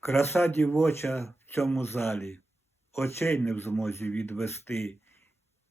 Краса дівоча в цьому залі, очей не в змозі відвести.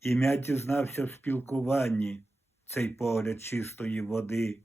Ім'я дізнався в спілкуванні, цей погляд чистої води.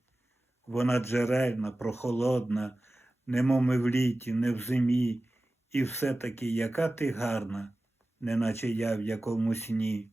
Вона джерельна, прохолодна, немов ми в літі, не в зимі, і все-таки яка ти гарна, неначе я в якомусь сні.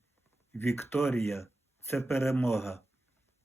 Вікторія це перемога.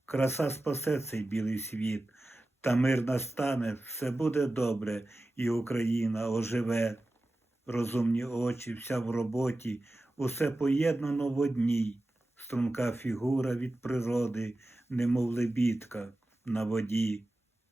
Краса спасе цей білий світ, та мир настане, все буде добре, і Україна оживе. Розумні очі, вся в роботі, усе поєднано в одній. Струнка фігура від природи, немов лебідка на воді.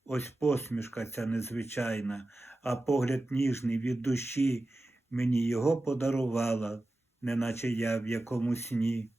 Ось посмішка ця незвичайна, а погляд ніжний від душі мені його подарувала, неначе я в якомусь сні.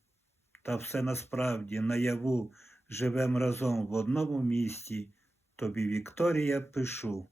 Та все насправді наяву живем разом в одному місті. Тобі, Вікторія, пишу,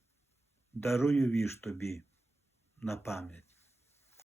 дарую віж тобі на пам'ять.